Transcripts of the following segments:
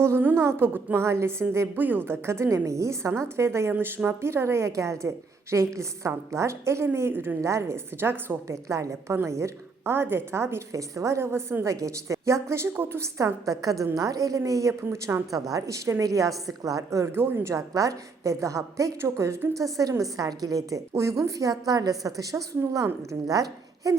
Bolu'nun Alpagut mahallesinde bu yılda kadın emeği, sanat ve dayanışma bir araya geldi. Renkli standlar, el emeği ürünler ve sıcak sohbetlerle panayır adeta bir festival havasında geçti. Yaklaşık 30 standta kadınlar el emeği yapımı çantalar, işlemeli yastıklar, örgü oyuncaklar ve daha pek çok özgün tasarımı sergiledi. Uygun fiyatlarla satışa sunulan ürünler hem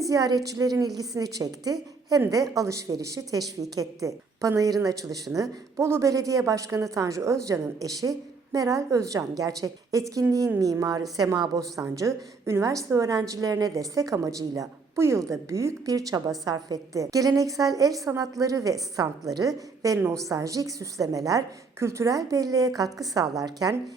ziyaretçilerin ilgisini çekti hem de alışverişi teşvik etti. Panayır'ın açılışını Bolu Belediye Başkanı Tanju Özcan'ın eşi Meral Özcan gerçek etkinliğin mimarı Sema Bostancı, üniversite öğrencilerine destek amacıyla bu yılda büyük bir çaba sarf etti. Geleneksel el sanatları ve standları ve nostaljik süslemeler kültürel belleğe katkı sağlarken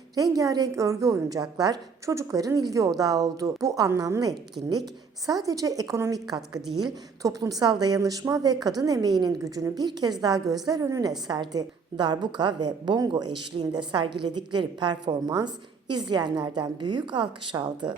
rengarenk örgü oyuncaklar çocukların ilgi odağı oldu. Bu anlamlı etkinlik sadece ekonomik katkı değil, toplumsal dayanışma ve kadın emeğinin gücünü bir kez daha gözler önüne serdi. Darbuka ve bongo eşliğinde sergiledikleri performans izleyenlerden büyük alkış aldı.